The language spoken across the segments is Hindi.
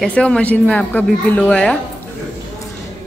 कैसे हो मशीन में आपका बीपी लो आया?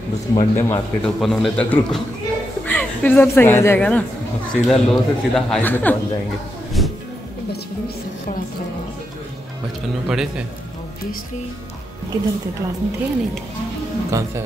बस मंडे मार्केट ओपन होने तक रुको। फिर सब सही हो जाएगा ना? सीधा लो से सीधा हाई में पहुँच जाएँगे। बचपन में सब पढ़ा था। बचपन में पढ़े थे? ऑब्वियसली किधर थे? क्लास में थे या नहीं थे? कौन सा?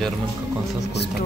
जर्मन का कौन सा स्कूल था?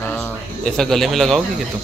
हाँ ऐसा गले में लगाओगे कि तुम?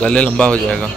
गले लंबा हो जाएगा।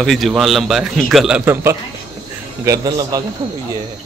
अभी ज़ुबान लंबा है गला लंबा। गर्दन लंबा का तो ये है।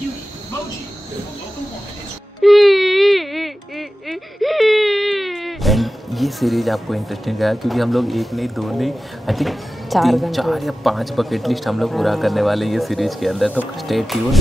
एंड ये सीरीज़ आपको इंटरेस्टिंग रहा क्योंकि हम लोग एक नहीं दो नहीं आई थिंक चार तीन चार या पाँच बकेट लिस्ट हम लोग पूरा करने वाले ये सीरीज़ के अंदर तो stay tune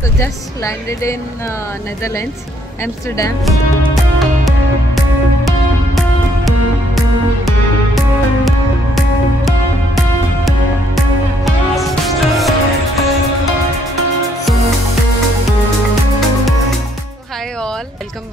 So just landed in uh, Netherlands, Amsterdam.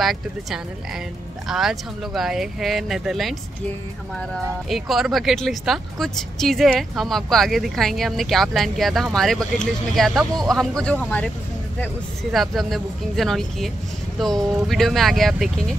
Back to the channel and आज हम लोग आए हैं नेदरलैंड्स ये हमारा एक और बकेट लिस्ट था। कुछ चीज़ें हैं, हम आपको आगे दिखाएँगे, हमने क्या प्लान किया था, हमारे बकेट लिस्ट में क्या था, वो हमको जो हमारे पसंद थे उस हिसाब से हमने बुकिंग एंड ऑल किए। तो वीडियो में आगे आप देखेंगे।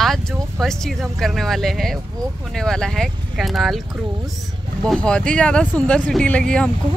आज जो फ़र्स्ट चीज़ हम करने वाले हैं, वो होने वाला है कैनाल क्रूज बहुत ही ज़्यादा सुंदर सिटी लगी हमको।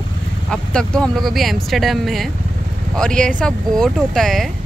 अब तक तो हम लोग अभी एम्स्टरडेम में हैं। और ये ऐसा बोट होता है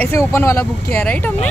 ऐसे ओपन वाला बुक किया राइट हमने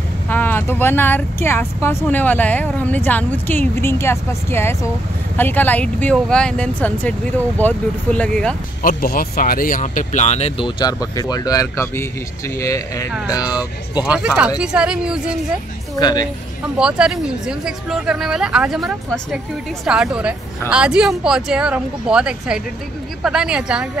हाँ तो वन आवर के आसपास होने वाला है और हमने जानबूझ के इवनिंग के आसपास किया है सो हल्का लाइट भी होगा एंड देन सनसेट भी तो वो बहुत ब्यूटीफुल लगेगा और बहुत सारे यहाँ पे प्लान है दो चार बकेट वर्ल्ड वायर का भी हिस्ट्री है एंड हाँ। बहुत सारे काफ़ी सारे म्यूज़ियम है तो Correct. हम बहुत सारे म्यूजियम्स एक्सप्लोर करने वाले हैं। आज हमारा फ़र्स्ट एक्टिविटी स्टार्ट हो रहा है। हाँ। आज ही हम पहुँचे हैं और हमको बहुत एक्साइटेड थे क्योंकि पता नहीं अचानक से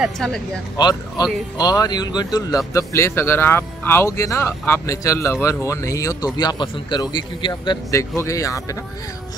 अच्छा लग गया। और और, और you going to love the place अगर आप आओगे ना आप नेचर लवर हो नहीं हो तो भी आप पसंद करोगे क्योंकि आप अगर देखोगे यहाँ पे ना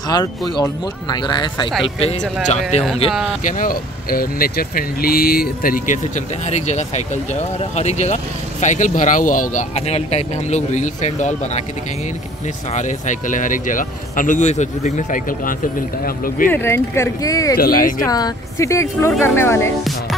हर कोई ऑलमोस्ट नाइगरा है साइकिल पे जाते होंगे। हाँ। क्या ना नेचर फ्रेंडली तरीके से चलते हैं हर एक जगह साइकिल जो है और हर एक जगह साइकिल भरा हुआ होगा। आने वाले टाइम में हम लोग रील्स एंड ऑल बना के दिखाएँगे कितने सारे साइकिल है हर एक जगह हम लोग भी वही सोच रहे थे साइकिल कहाँ से मिलता है हम लोग भी रेंट करके। हाँ सिटी एक्सप्लोर करने वाले हैं हाँ।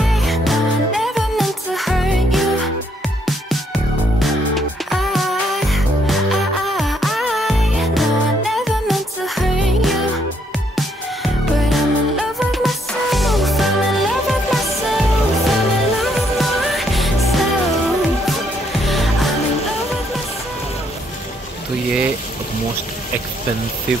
तो ये मोस्ट एक्सपेंसिव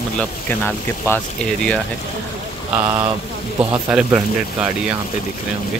मतलब कैनाल के पास एरिया है। आ, बहुत सारे ब्रांडेड गाड़ी यहाँ पे दिख रहे होंगे.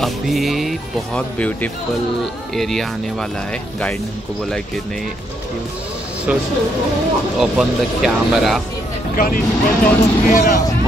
अभी बहुत ब्यूटीफुल एरिया आने वाला है। गाइड ने हमको बोला कि नहीं should open the camera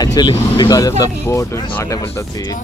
actually because of the boat we not able to see it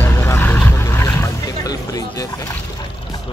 अगर आप देखोगे मल्टीपल ब्रिजेस है तो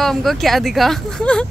देखो हमको क्या दिखा।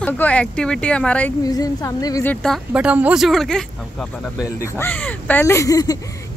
हमको एक्टिविटी हमारा एक म्यूज़ियम सामने विज़िट था बट हम वो छोड़ के हमको अपना बेल दिखा। पहले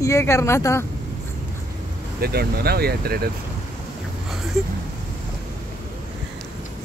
ये करना था।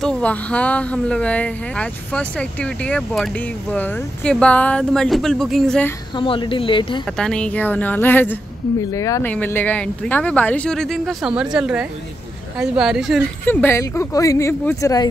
तो वहाँ हम लोग आए हैं। आज फ़र्स्ट एक्टिविटी है बॉडी वर्क के बाद मल्टीपल बुकिंग्स है। हम ऑलरेडी लेट है। पता नहीं क्या होने वाला है। मिलेगा नहीं मिलेगा एंट्री यहाँ पे बारिश हो रही थी इनका समर चल रहा है। आज बारिश हो रही है। बैल को कोई नहीं पूछ रहा है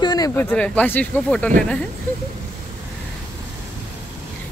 क्यों नहीं पूछ रहे बाशिश को फ़ोटो लेना है।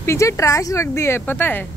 पीछे ट्रैश रख दी है पता है?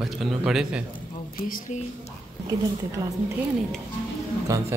बचपन में पढ़े थे? ऑब्वियसली किधर थे? क्लास में थे या नहीं थे? कौन सा?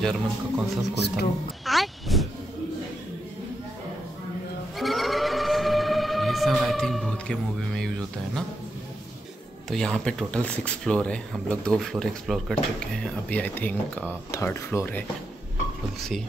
जर्मन का कौन सा स्कूल था? ये सब आई थिंक भूत के मूवी में यूज़ होता है ना? तो यहाँ पे टोटल सिक्स फ्लोर है। हम लोग दो फ्लोर एक्सप्लोर कर चुके हैं। अभी आई थिंक थर्ड फ्लोर है। तुलसी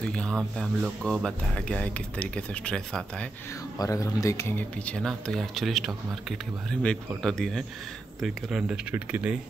तो यहाँ पे हम लोग को बताया गया है किस तरीके से स्ट्रेस आता है। और अगर हम देखेंगे पीछे ना तो ये एक्चुअली स्टॉक मार्केट के बारे में एक फ़ोटो दिया है। तो एक अंडरस्टूड कि नहीं।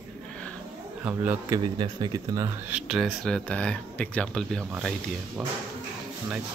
हम लोग के बिज़नेस में कितना स्ट्रेस रहता है। एग्ज़ाम्पल भी हमारा ही दिया है वाह। Nice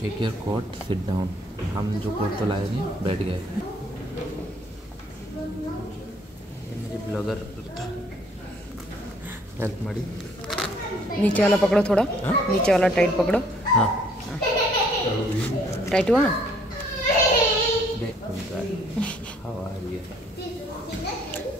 take your coat sit down हम जो कोट तो लाए नहीं बैठ गए। ये मेरी ब्लॉगर हेल्प ಮಾಡಿ नीचे वाला पकड़ो थोड़ा। हाँ? नीचे वाला टाइट पकड़ो। हाँ। टाइट हुआ? देख हाउ आर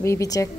बीबी चेक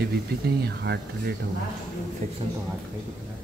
ये बीपी नहीं हार्ट रिलेट होगा। सेक्शन तो हार्ट का ही दिख रहा है।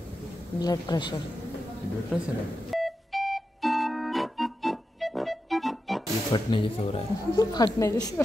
ब्लड प्रेशर ब्लड प्रेशर है? ये फटने जैसे हो रहा है। फटने जैसे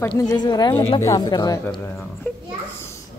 फटने जैसे हो रहा है मतलब काम कर रहा है। कर रहा है हाँ।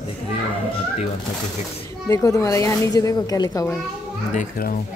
देख रही है थर्टी वन थर्टी सिक्स देखो तुम्हारा यहाँ नीचे देखो क्या लिखा हुआ है। देख रहा हूँ।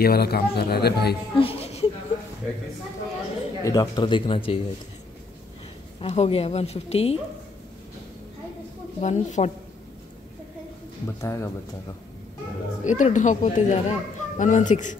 ये वाला काम कर रहा है रे भाई। ये डॉक्टर देखना चाहिए। थे हाँ, हो गया वन फिफ्टी। वन बताएगा बताएगा। ये तो ड्रॉप होते जा रहा है। One one six.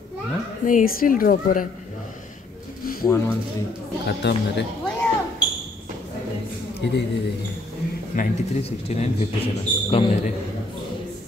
नहीं स्टिल ड्रॉप हो रहा है। One one three. खत्म मेरे। ये दे दे दे ninety three sixty nine fifty seven. कम मेरे।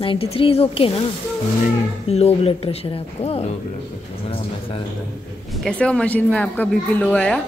93 इज़ ओके ना? नहीं। लो ब्लड प्रेशर है आपको। लो ब्लड प्रेशर मेरा हमेशा रहता है। कैसे हो मशीन में आपका बीपी लो आया?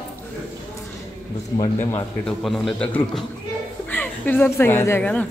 बस मंडे मार्केट ओपन होने तक रुको फिर सब सही हो जाएगा ना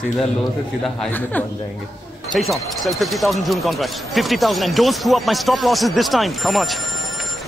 सीधा लो से सीधा हाई में पहुँच जाएँगे Hey Sean, sell 50,000 June contracts. 50,000 and don't screw up my stop losses this time. How much?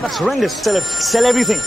That's horrendous. Sell it. Sell everything.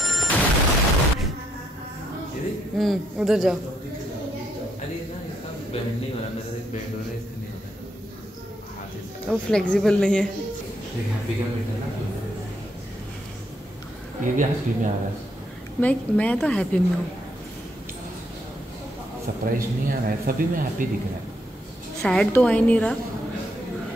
हम्म उधर जाओ अरे ना इसका बैंड नहीं हो मेरा एक बैंड हो रहा है इसका नहीं हो रहा वो फ्लेक्सिबल नहीं है ये हैप्पी का बेटा ना ये भी आज में आ रहा है मैं मैं तो हैप्पी में हूँ। सरप्राइज़ नहीं आ रहा है सभी में हैप्पी दिख रहा है। सैड तो आ ही नहीं रहा।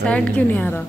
सैड क्यों नहीं आ रहा?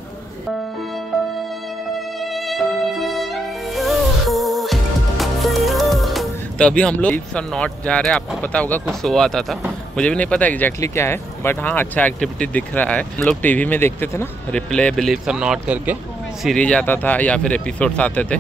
तो अभी हम लोग लीव्स नॉट जा रहे हैं आपको पता होगा कुछ सो आता था। मुझे भी नहीं पता एग्जैक्टली क्या है बट हाँ अच्छा एक्टिविटी दिख रहा है। हम लोग टीवी में देखते थे ना रिप्ले बिलीव्स और नॉट करके सीरीज़ आता था या फिर एपिसोड्स आते थे।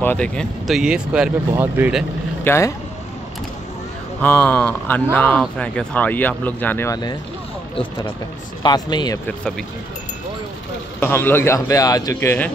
बहुत देखे। तो ये स्क्वायर पे बहुत भीड़ है। क्या है? हाँ अन्ना फ्रैंकस हाँ ये हम लोग जाने वाले हैं उस तरह पे। पास में ही है फिर सभी। तो हम लोग यहाँ पे आ चुके हैं।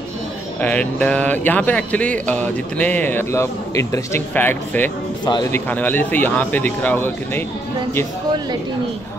एंड यहाँ पे एक्चुअली जितने मतलब इंटरेस्टिंग फैक्ट्स है सारे दिखाने वाले। जैसे यहाँ पे दिख रहा होगा कि नहीं ये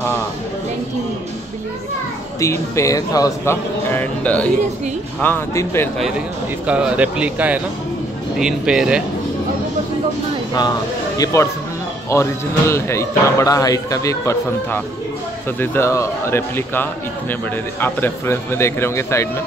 हाँ। तीन पैर था उसका। एंड हाँ तीन पैर था ये देखिए इसका रेप्लिका है ना। तीन पैर है। हाँ ये पर्सन ओरिजिनल है। इतना बड़ा हाइट का भी एक पर्सन था। सो दिस द रेप्लिका इतने बड़े। आप रेफरेंस में देख रहे होंगे साइड में।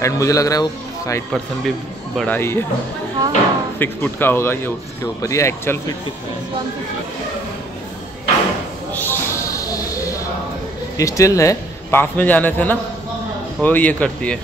एंड मुझे लग रहा है वो साइड पर्सन भी बड़ा ही है। सिक्स फुट का होगा ये उसके ऊपर। ये एक्चुअल फिट कितना है। ये स्टिल है। पास में जाने से ना वो ये करती है।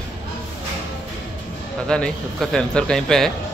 पता नहीं उसका सेंसर कहीं पे है।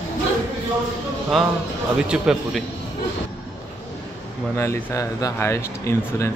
हाँ अभी चुप है पूरी। Mona Lisa is the highest insurance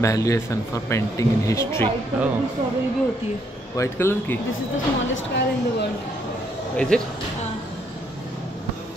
valuation for painting in history भी होती है। वाइट कलर की? This is the smallest car in the world is it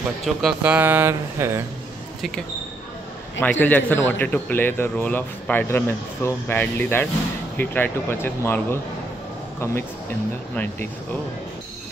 बच्चों का कार है। ठीक है। Michael Jackson wanted to play the role of Spider-Man so badly that he tried to purchase Marvel in the the 90s. Oh,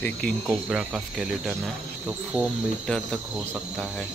ये किंग कोबरा का स्केलेटन है। तो 4 मीटर तक हो सकता है।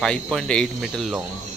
5.8 मीटर लॉन्ग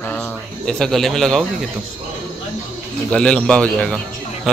हाँ ऐसा गले में लगाओगे क्या तुम? गले लंबा हो जाएगा।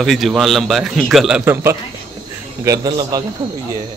अभी ज़ुबान लंबा है, गला लंबा। गर्दन लंबा का तो ये है।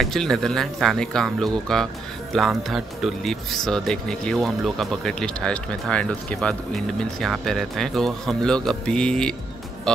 एक्चुअली नेदरलैंड्स आने का हम लोगों का प्लान था टुलिप्स देखने के लिए। वो हम लोग का बकेट लिस्ट हाइस्ट में था एंड उसके बाद विंड मिल्स यहाँ पे रहते हैं। तो हम लोग अभी अ,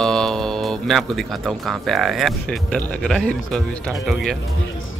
मैं आपको दिखाता हूँ कहाँ पे आए हैं। डर लग रहा है इनको अभी स्टार्ट हो गया।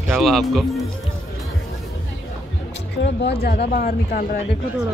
क्या हुआ आपको? थोड़ा बहुत ज़्यादा बाहर निकाल रहा है देखो थोड़ा।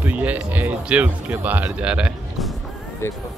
तो ये एजे उसके बाहर जा रहा है। देखो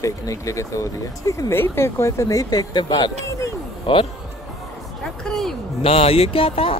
फेंकने के लिए कैसे हो रही है? नहीं फेंको ऐसे नहीं फेंकते बाहर। और? रख रही हूँ। ना ये क्या था?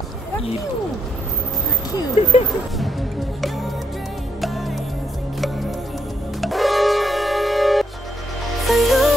for you.